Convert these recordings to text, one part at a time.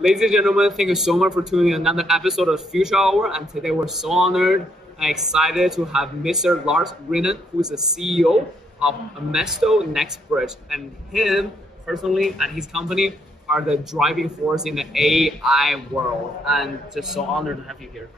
Ladies and gentlemen, thank you so much for tuning in another episode of Future Hour. And today we're so honored and excited to have Mr. Lars Rinnan, who is the CEO of Amesto NextBridge. And him personally and his company are the driving force in the AI world. And just so honored to have you here.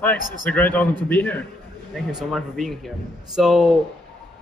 Thanks. It's a great honor to be here. Thank you so much for being here. So,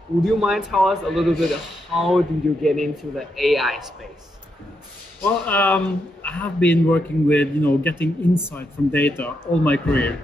would you mind tell us a little bit how did you get into the AI space? Well, um, I have been working with you know getting insight from data all my career.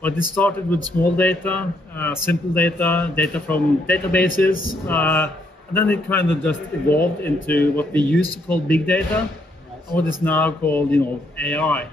But it started with small data, uh, simple data, data from databases, uh, and then it kind of just evolved into what we used to call big data, and what is now called you know AI.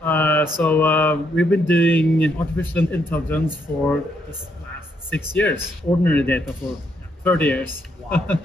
Uh, so uh, we've been doing artificial intelligence for the last six years, ordinary data for 30 years. Wow.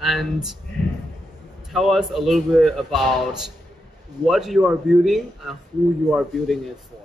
and tell us a little bit about what you are building and who you are building it for.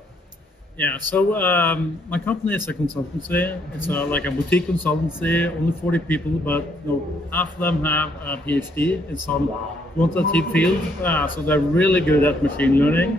Yeah, so um, my company is a consultancy. It's a, like a boutique consultancy, only 40 people, but you know, half of them have a PhD in some quantitative field, uh, so they're really good at machine learning.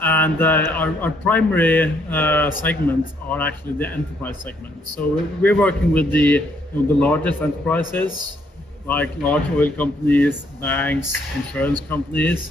And uh, our, our, primary uh, segments are actually the enterprise segment. So we're working with the, you know, the largest enterprises, like large oil companies, banks, insurance companies,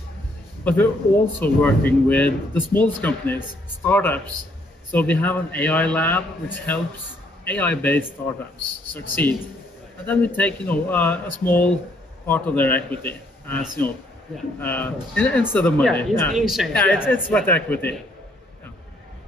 but we're also working with the smallest companies, startups. So we have an AI lab which helps AI-based startups succeed. And then we take, you know, uh, a small part of their equity as, you know, yeah. uh, instead of money. Yeah, it's, yeah. yeah, it's, it's sweat equity. Yeah.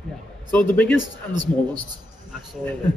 yeah. So the biggest and the smallest. Absolutely.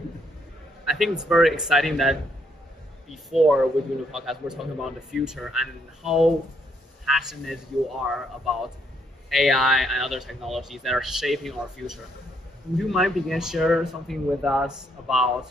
I think it's very exciting that before we're doing the podcast, we're talking about the future and how passionate you are about AI and other technologies that are shaping our future. Would you mind begin share something with us about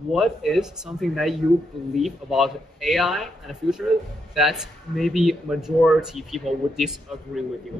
what is something that you believe about AI and the future that maybe majority people would disagree with you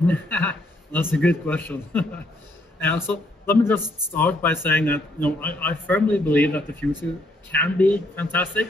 on? That's a good question. and so let me just start by saying that you know I, I firmly believe that the future can be fantastic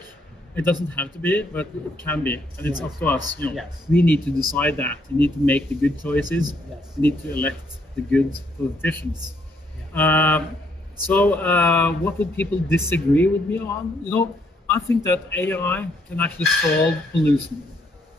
it doesn't have to be, but it can be, and it's up to us. You know, yes. we need to decide that. We need to make the good choices. Yes. We need to elect the good politicians. Yeah. Um, so, uh, what would people disagree with me on? You know, I think that AI can actually solve pollution.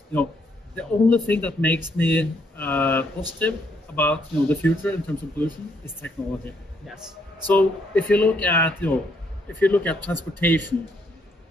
You know, the only thing that makes me uh, positive about you know the future in terms of pollution is technology. Yes. So, if you look at you know, if you look at transportation,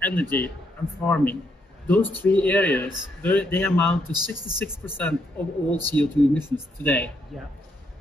energy, and farming. Those three areas, they amount to 66% of all CO2 emissions today. Yeah.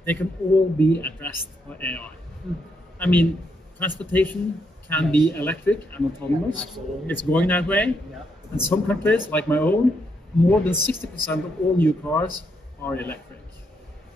They can all be addressed by AI. Mm. I mean, transportation can yes. be electric and autonomous. Absolutely. It's going that way. Yeah. And some countries, like my own, more than 60% of all new cars are electric.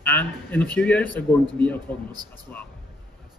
And in a few years, they're going to be autonomous as well.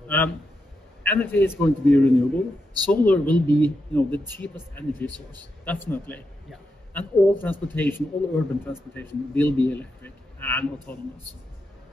Um, energy is going to be renewable. Solar will be, you know, the cheapest energy source, definitely. Yeah. And all transportation, all urban transportation will be electric and autonomous.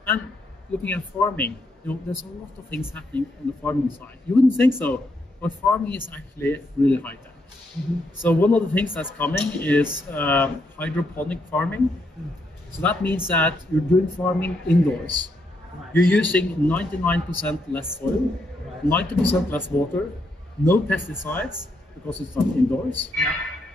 And looking at farming, you know, there's a lot of things happening on the farming side. You wouldn't think so, but farming is actually really high tech. Mm-hmm. So one of the things that's coming is uh, hydroponic farming. Mm. So that means that you're doing farming indoors. Right. You're using 99% less soil, 90% less water, no pesticides because it's not indoors. Yeah.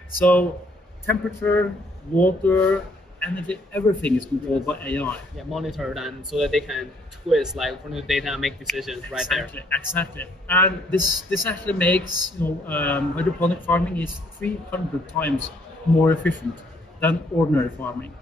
So temperature, water, energy, everything is controlled by AI. Yeah, monitored and so that they can twist like from the data and make decisions right exactly, there. Exactly. And this this actually makes you know um, hydroponic farming is 300 times more efficient than ordinary farming.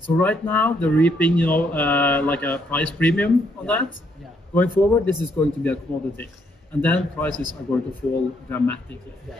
So right now they're reaping you know uh, like a price premium on yeah. that. Yeah. Going forward, this is going to be a commodity and then prices are going to fall dramatically. Yes.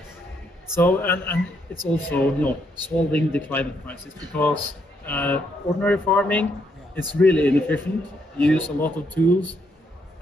So, and, and it's also you know solving the climate crisis because uh, ordinary farming is really inefficient. You use a lot of tools,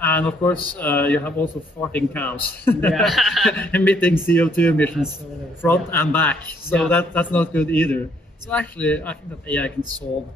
and of course uh, you have also farting cows emitting CO2 emissions Absolutely. front yeah. and back. So that that's not good either. So actually, I think that AI can solve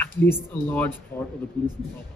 at least a large part of the pollution problem.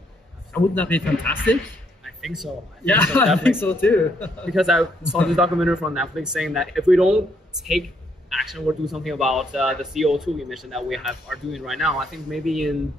And wouldn't that be fantastic? I think so. I think yeah, so, I think so too. because I saw this documentary from Netflix saying that if we don't take action or do something about uh, the CO2 emission that we have are doing right now, I think maybe in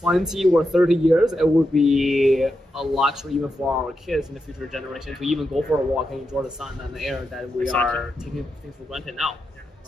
20 or 30 years, it would be a luxury even for our kids in the future generation to even go for a walk and enjoy the sun and the air that we Exactly. are taking things for granted now,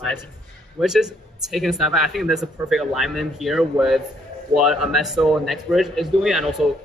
right? exactly. Which is taking a step back. I think there's a perfect alignment here with what Amesto NextBridge is doing and also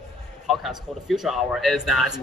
a podcast called The Future Hour is that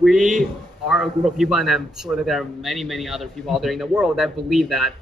we are a group of people, and I'm sure that there are many, many other people out there in the world that believe that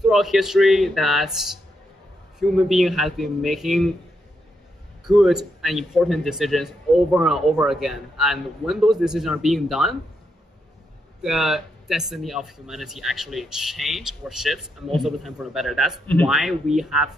throughout history that human being has been making good and important decisions over and over again. And when those decisions are being done, the destiny of humanity actually change or shifts, and most of the time for the better. That's Mhm. why we have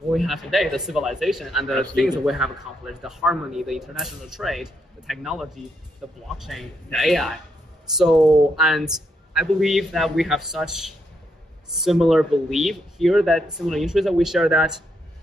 what we have today, the civilization and the Absolutely. things that we have accomplished, the harmony, the international trade, the technology, the blockchain, the AI. So, and I believe that we have such similar belief here, that similar interest that we share that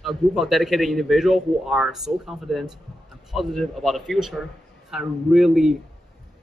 a group of dedicated individuals who are so confident and positive about the future can really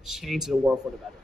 change the world for the better.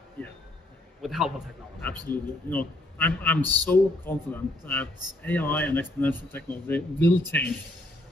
With the help of technology. Absolutely. You know, I'm, I'm so confident that AI and exponential technology will change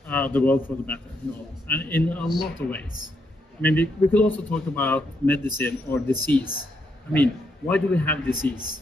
uh, the world for the better, you know, and in a lot of ways. I mean, we, we could also talk about medicine or disease. I mean, why do we have disease?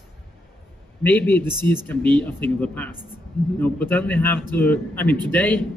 Maybe disease can be a thing of the past, you know, but then we have to, I mean, today,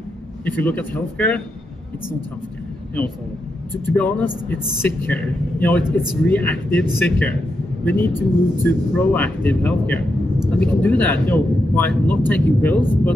if you look at healthcare, it's not healthcare, you know, to, to be honest, it's sick care, you know, it, it's reactive sick care. We need to move to proactive healthcare. And we can do that, you know, by not taking pills, but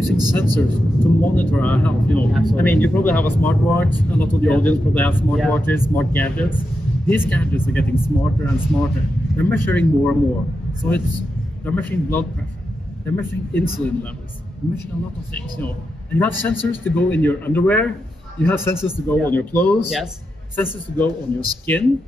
using sensors to monitor our health. You know, Absolutely. I mean, you probably have a smartwatch. A lot of the Yeah. audience probably have Yeah. smartwatches, smart gadgets. These gadgets are getting smarter and smarter. They're measuring more and more. So it's they're measuring blood pressure. They're measuring insulin levels. They're measuring a lot of things. You know, and you have sensors to go in your underwear. You have sensors to go Yeah. on your clothes. Yes. Sensors to go on your skin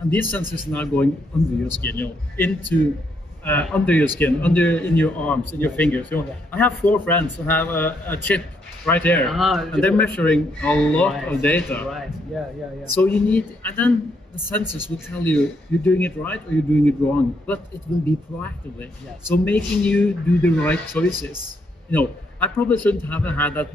and these sensors are now going under your skin, you know, into uh, under your skin, under in your arms, in your fingers. You know, I have four friends who have a, a chip right here, Ah, and they're measuring a lot Right. of data. Right. Yeah, yeah, yeah. So you need, and then the sensors will tell you you're doing it right or you're doing it wrong, but it will be proactively. So making you do the right choices. You know, I probably shouldn't have had that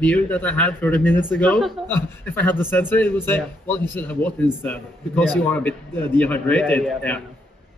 beer that I had 30 minutes ago. if I had the sensor, it would say, Yeah. well, you should have water instead because Yeah. you are a bit uh, dehydrated. Yeah, yeah.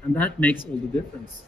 And that makes all the difference.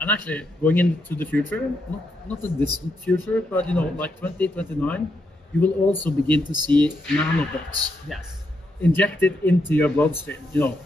And actually, going into the future, not, not a distant future, but you know, like 2029, you will also begin to see nanobots yes. injected into your bloodstream, you know,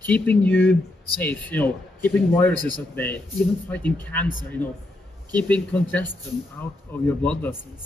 keeping you safe, you know, keeping viruses at bay, even fighting cancer, you know, keeping congestion out of your blood vessels.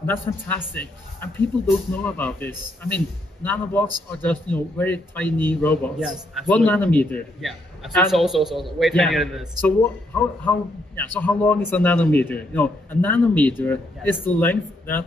And that's fantastic. And people don't know about this. I mean, nanobots are just, you know, very tiny robots. Yes, One nanometer. Yeah. Absolutely. So, so, so, so. Way tinier than this. So what? How? How? Yeah. So how long is a nanometer? You know, a nanometer Yeah. is the length that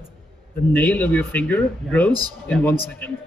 the nail of your finger Yeah. grows Yeah. in one second.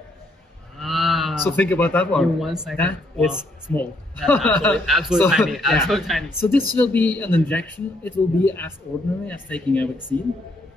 Ah. So think about that one. In one second. That Wow. is small. Absolutely, absolutely So, tiny. yeah. Tiny. So this will be an injection. It will be as ordinary as taking a vaccine.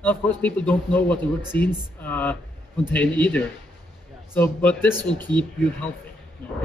And of course, people don't know what the vaccines uh, contain either. Yeah. So, but this will keep you healthy.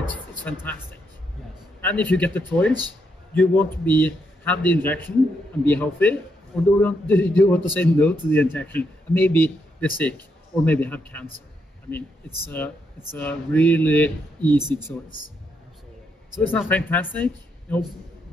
It's it's fantastic. Yes. And if you get the choice, you want to be have the injection and be healthy, or do you want, do you want to say no to the injection and maybe be sick, or maybe have cancer? I mean, it's a it's a really easy choice. Absolutely. So it's not fantastic, you know.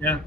Yeah.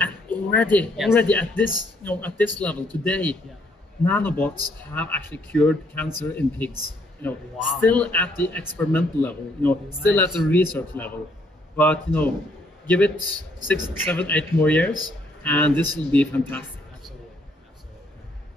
At- Already, Yes. already at this, you know, at this level today, Yeah. nanobots have actually cured cancer in pigs. You know, Wow. still at the experimental level, you know, still at the research level. But you know, give it six, seven, eight more years, and this will be fantastic. Absolutely. Absolutely.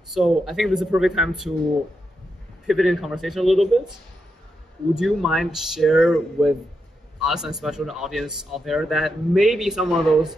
So I think this is a perfect time to pivot in conversation a little bit. Would you mind share with us and especially the audience out there that maybe some of those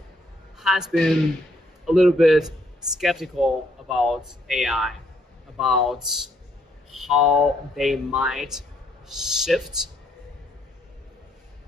has been a little bit skeptical about AI, about how they might shift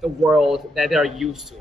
the world that they are used to.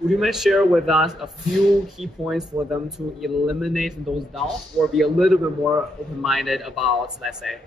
Would you mind share with us a few key points for them to eliminate those doubts or be a little bit more open-minded about, let's say,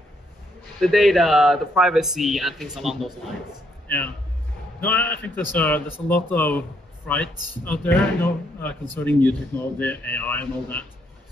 the data, the privacy, and things along those lines? Yeah. No, I I think there's a there's a lot of fright out there, you know, uh, concerning new technology, AI, and all that.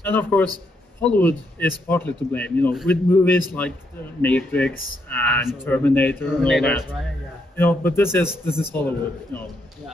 And of course, Hollywood is partly to blame. You know, with movies like The Matrix and Absolutely. Terminator and all that. right? Yeah. You know, but this is this is Hollywood. You know, Yeah.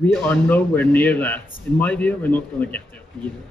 we are nowhere near that. In my view, we're not going to get there either,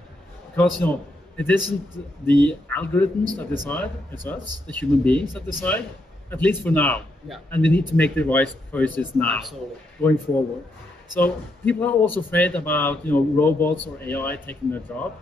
because you know it isn't the algorithms that decide; it's us, the human beings, that decide. At least for now. Yeah. And we need to make the right choices now, Absolutely. going forward. So people are also afraid about you know robots or AI taking their job.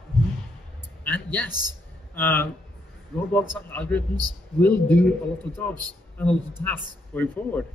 And yes, uh, robots and algorithms will do a lot of jobs and a lot of tasks going forward.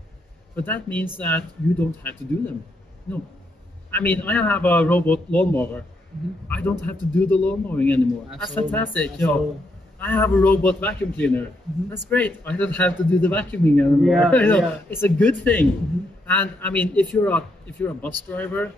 But that means that you don't have to do them. No. I mean, I have a robot lawnmower. Mm-hmm. I don't have to do the lawn mowing anymore. That's Absolutely. fantastic. You know, I have a robot vacuum cleaner. Mm-hmm. That's great. I don't have to do the vacuuming anymore. Yeah, You know, yeah. It's a good thing. Mm-hmm. And I mean, if you're a if you're a bus driver,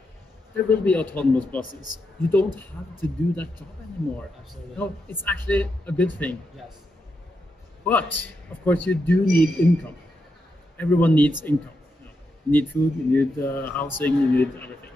there will be autonomous buses. You don't have to do that job anymore. Absolutely. No, it's actually a good thing. Yes. But of course, you do need income. Everyone needs income. You, know, you need food, you need uh, housing, you need everything.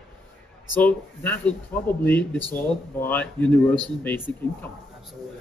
So that will probably be solved by universal basic income, Absolutely.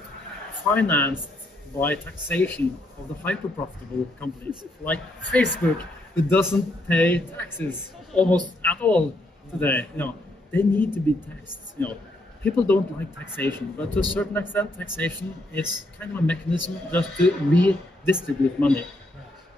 financed by taxation of the hyper profitable companies like Facebook, who doesn't pay taxes almost at all today. You know, they need to be taxed. You know, people don't like taxation, but to a certain extent, taxation is kind of a mechanism just to redistribute money,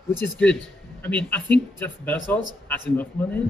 which is good. I mean, I think Jeff Bezos has enough money,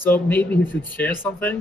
so maybe he should share something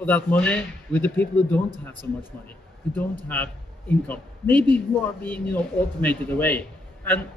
of that money with the people who don't have so much money, who don't have income, maybe who are being, you know, automated away. And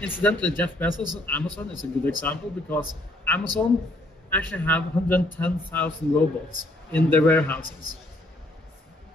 incidentally, Jeff Bezos and Amazon is a good example because Amazon actually have 110,000 robots in their warehouses.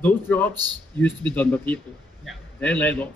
Those jobs used to be done by people. Yeah. They're laid off.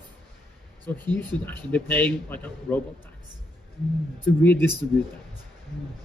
So he should actually be paying like a robot tax mm. to redistribute that.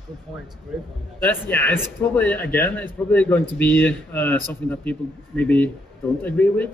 Good point. Great point. That's yeah. It's probably again. It's probably going to be uh, something that people maybe don't agree with,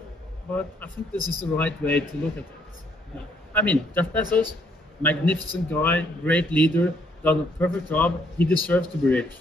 but I think this is the right way to look at it. Yeah. I mean, Jeff Bezos, magnificent guy, great leader, done a perfect job. He deserves to be rich,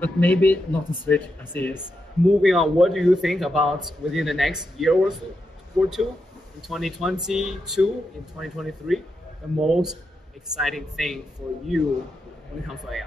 but maybe not as rich as he is. Moving on, what do you think about within the next year or so, or two, in 2022, in 2023, the most exciting thing for you when it comes to AI?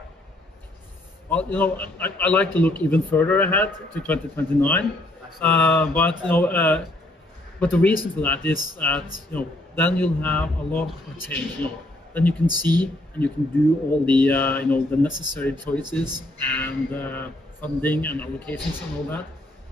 Well, you know, I, I like to look even further ahead to 2029. Uh, but you know, uh, but the reason for that is that you know then you'll have a lot of change. You know, then you can see and you can do all the uh, you know the necessary choices and uh, funding and allocations and all that.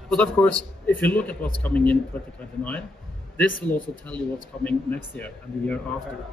But of course, if you look at what's coming in 2029, this will also tell you what's coming next year and the year after.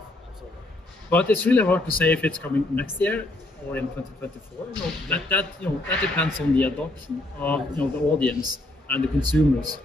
But it's really hard to say if it's coming next year or in 2024. You know, that that you know that depends on the adoption of you know the audience and the consumers.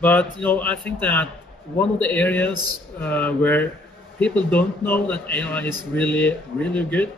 But you know, I think that one of the areas uh, where people don't know that AI is really really good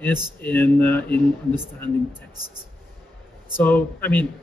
is in uh, in understanding text. So I mean,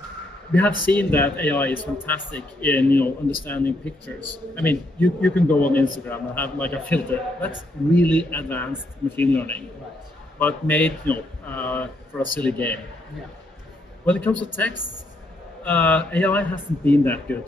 we have seen that AI is fantastic in you know understanding pictures. I mean, you, you can go on Instagram and have like a filter. That's really advanced machine learning, Right. but made you know uh, for a silly game. Yeah. When it comes to text, uh, AI hasn't been that good.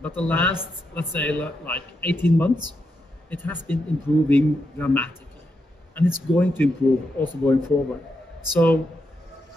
But the last, let's say, like 18 months, it has been improving dramatically. And it's going to improve also going forward. So,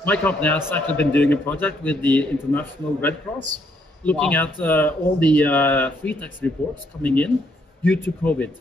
my company has actually been doing a project with the International Red Cross, looking Wow. at uh, all the uh, free text reports coming in due to COVID.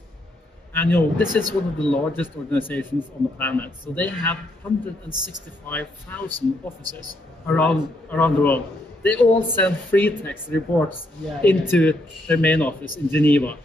And you know, this is one of the largest organizations on the planet. So they have 165,000 offices around around the world. They all send free text reports Yeah, into their main office in Geneva, Right.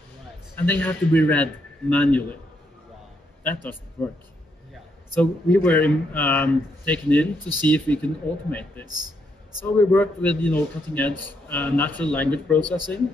and they have to be read manually. Wow. That doesn't work. So we were um, taken in to see if we can automate this. So we worked with you know cutting edge uh, natural language processing,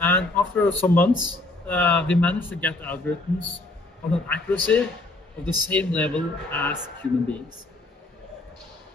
and after some months, uh, we managed to get algorithms on an accuracy of the same level as human beings,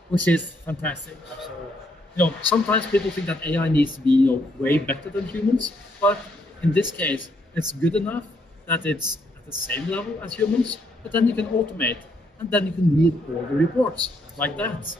which is fantastic. Absolutely. You know, sometimes people think that AI needs to be you know way better than humans, but in this case, it's good enough that it's at the same level as humans. But then you can automate, and then you can read all the reports like that.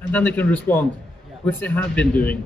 And then they can respond, which they have been doing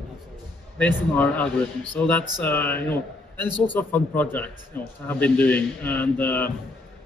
based on our algorithm. So that's uh, you know, and it's also a fun project you know to have been doing, and uh,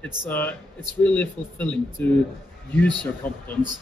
it's uh, it's really fulfilling to use your competence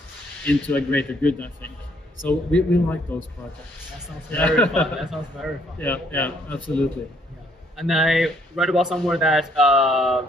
into a greater good. I think. So we, we like those projects. That sounds very fun. That sounds very fun. Yeah, yeah, absolutely. Yeah. And I read about somewhere that uh,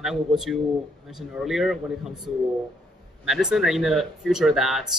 connect with what you mentioned earlier when it comes to medicine, and in the future that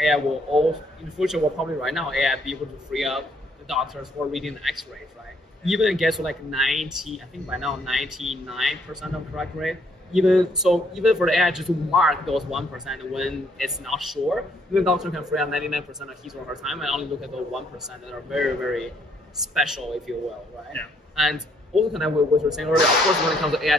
AI will all in the future, well, probably right now, AI be able to free up the doctors for reading the X-rays, right? Even get to like 90, I think by now 99% of correct rate. Even so, even for the AI just to mark those one percent when it's not sure, even doctor can free up 99% of his or her time and only look at those one percent that are very, very special, if you will, right? Yeah. And also connect with what you were saying earlier. Of course, when it comes to AI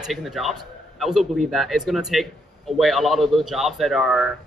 taking the jobs, I also believe that it's going to take away a lot of those jobs that are,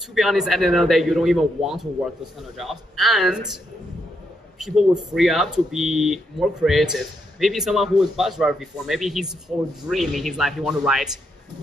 to be honest, at the end of the day, you don't even want to work those kind of jobs. And people will free up to be more creative. Maybe someone who was bus driver before, maybe his whole dream in his life, he want to write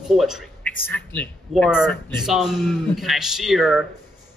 poetry Exactly. or exactly. some cashier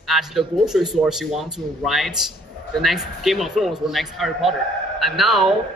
at the grocery store she want to write the next Game of Thrones or next Harry Potter. And now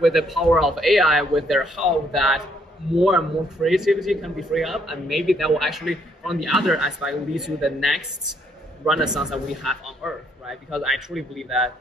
with the power of AI, with their help, that more and more creativity can be freed up, and maybe that will actually, on the other aspect, lead to the next renaissance that we have on Earth, right? Because I truly believe that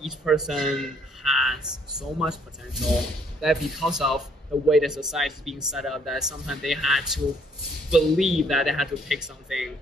each person has so much potential that because of the way the society is being set up, that sometimes they had to believe that they had to pick something,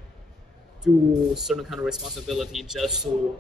do certain kind of responsibility just to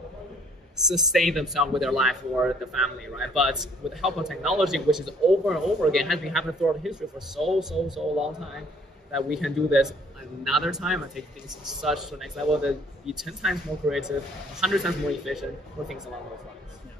sustain themselves with their life or the family, right? But with the help of technology, which is over and over again, has been happening throughout history for so, so, so long time, that we can do this another time and take things to such to the next level that be 10 times more creative, 100 times more efficient, or things along those lines.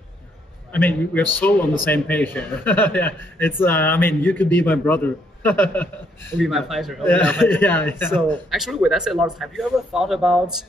I mean, we- we are so on the same page here. yeah, it's. Uh, I mean, you could be my brother. It would be my pleasure. My Yeah, pleasure. yeah, yeah. So actually, with that said, Lars, have you ever thought about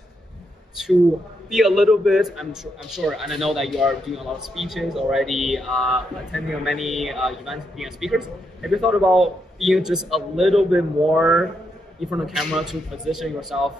to be a little bit? I'm sure, I'm sure, and I know that you are doing a lot of speeches already, uh, attending many uh, events, being a speaker. Have you thought about being just a little bit more in front of camera to position yourself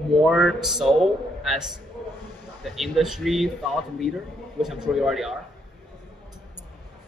more so as the industry thought leader, which I'm sure you already are?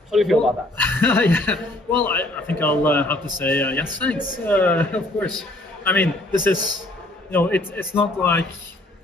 How do you feel about that? yeah. Well, I, I think I'll uh, have to say uh, yes, thanks. Uh, of course. I mean, this is, you know, it's it's not like,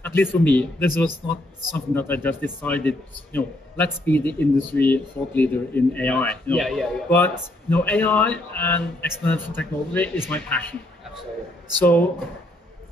at least for me, this was not something that I just decided. You know, let's be the industry thought leader in AI. You know. Yeah, yeah, yeah. But you know, AI and exponential technology is my passion. Absolutely. So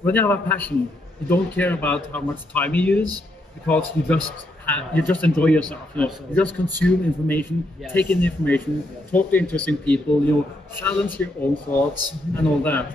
when you have a passion, you don't care about how much time you use because you just have, you just enjoy yourself. You, know? you just consume information, Yes. take in information, talk to interesting people, you know, challenge your own thoughts and all that.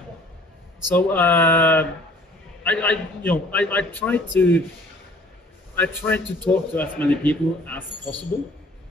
So uh, I, I, you know, I, I try to I try to talk to as many people as possible.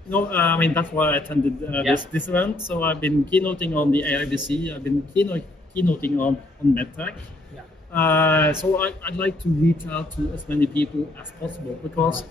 You know, uh, I mean that's why I attended uh, Yeah. this this event. So I've been keynoting on the AIBC. I've been keynote, keynoting on on MedTech. Yeah. Uh, so I, I'd like to reach out to as many people as possible because,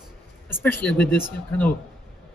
especially with this you know, kind of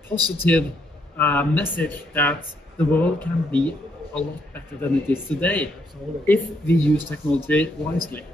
positive uh, message that the world can be a lot better than it is today Absolutely. if we use technology wisely.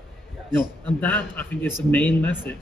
You know, and that I think is the main message.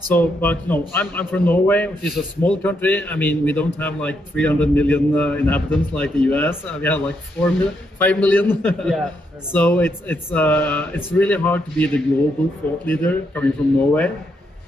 So, but you know, I'm, I'm from Norway, which is a small country. I mean, we don't have like 300 million uh, inhabitants like the US. Uh, we have like four mil- five million. Yeah, so it's it's uh, it's really hard to be the global thought leader coming from Norway.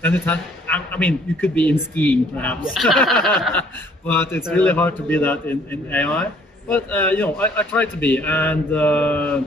Then it has, I, I mean, you could be in skiing perhaps, but it's really hard to be that in, in AI. But uh, you know, I, I try to be, and uh,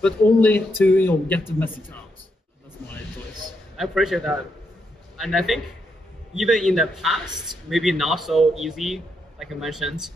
but only to you know get the message out. That's my choice. I appreciate that. And I think even in the past, maybe not so easy, like you mentioned.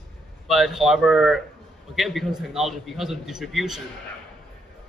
But however, again, because of technology, because of distribution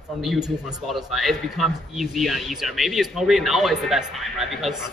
from YouTube, from Spotify, it becomes easier and easier. Maybe it's probably now is the best time, right? Because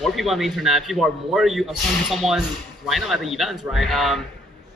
more people on the internet, people are more you some- someone right now at the events, right? Um,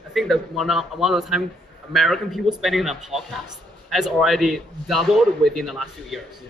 I think that one of, one of the time American people spending on a podcast has already doubled within the last few years,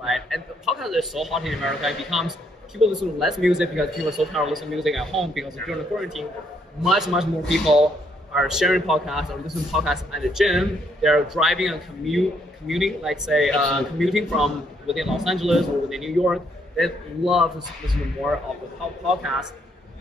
right? And the podcast is so hot in America, it becomes people listen to less music because people are so tired of listening to music at home because during the quarantine, much much more people are sharing podcasts or listening to podcasts at the gym. They're driving and commute, commuting, like say uh, commuting from within Los Angeles or within New York they love to listen to more of the podcast,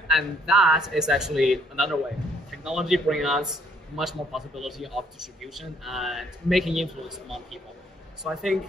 and that is actually another way. Technology brings us much more possibility of distribution and making influence among people. So I think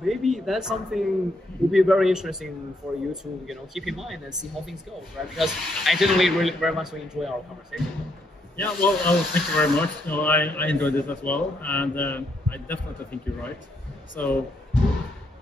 maybe that's something will be very interesting for you to you know keep in mind and see how things go, right? Because I generally really very much enjoy our conversation. Yeah, well, oh, thank you very much. No, I, I enjoyed it as well, and uh, I definitely think you're right. So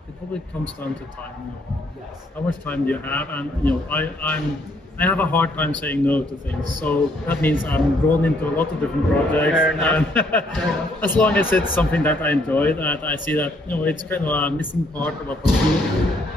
it probably comes down to time. You know, Yes. how much time do you have? And you know, I, I'm I have a hard time saying no to things. So that means I'm drawn into a lot of different projects. Fair enough. Fair enough. as long as it's something that I enjoy, that I see that you know it's kind of a missing part of a puzzle,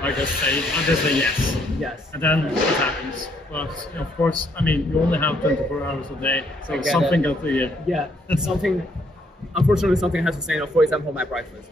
I just say I just say yes, Yes. and then it happens. But you know, of course, I mean, you only have 24 hours a day, so something it. got to you. Yeah. Something. Unfortunately, something has to say. You know, for example, my breakfast.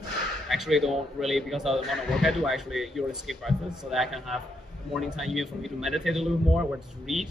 Actually don't really because of the amount of work I do. I actually usually skip breakfast so that I can have morning time even for me to meditate a little more, or to read,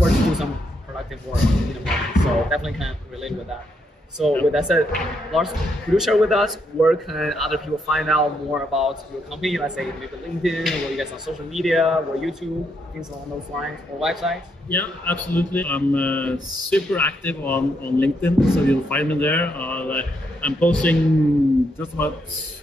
or to do some productive work in the morning. So definitely can relate with that. So with that said, Lars, could you share with us where can other people find out more about your company? Let's say maybe LinkedIn, or you guys on social media, or YouTube, things along those lines, or website. Yeah, absolutely. I'm uh, super active on, on LinkedIn, so you'll find me there. Uh, I'm posting just about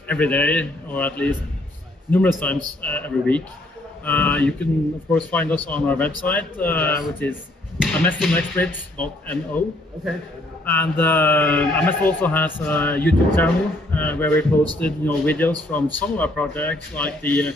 every day, or at least numerous times uh, every week. Uh, you can, of course, find us on our website, uh, which is amestonextbridge.no. Okay. And uh, Amesto also has a YouTube channel uh, where we posted, you know, videos from some of our projects, like the, uh,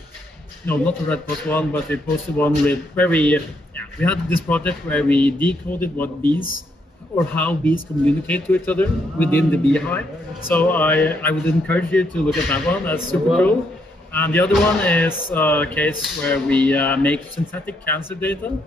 no, not the Red Cross one, but we posted one with where we, uh, yeah, we had this project where we decoded what bees or how bees communicate to each other within the beehive. So I, I would encourage you to look at that one. That's super cool. And the other one is a case where we uh, make synthetic cancer data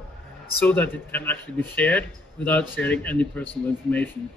so that it can actually be shared without sharing any personal information,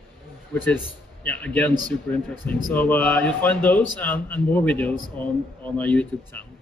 which is yeah again super interesting. So uh, you'll find those and, and more videos on on our YouTube channel.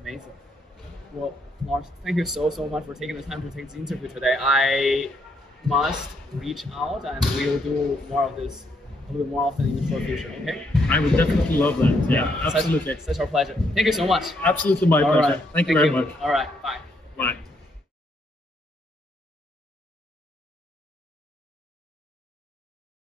Amazing. Well, Lars, thank you so so much for taking the time to take this interview today. I must reach out and we will do more of this a little bit more often in the short future. Okay? I would definitely love that. Yeah, Such- absolutely, Such our pleasure. Thank you so much. absolutely my All pleasure. right. Thank, you very much. All right. Bye. Bye.